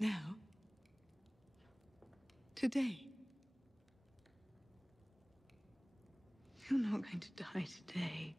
Now? Today? You're not going to die today.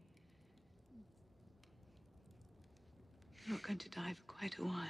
You're not going to die for quite a while.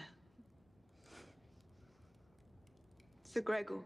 Sir Gregor.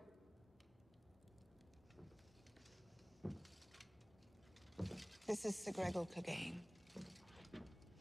This is Sir Gregor Clegane.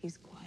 He's quiet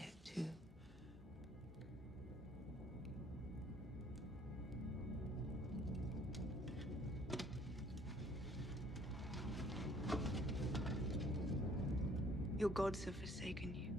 Your gods have forsaken you.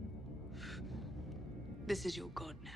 This is your god now.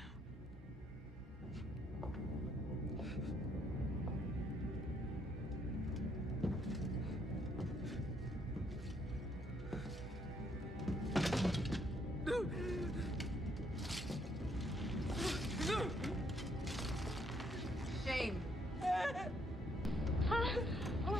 Shame.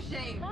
Shame.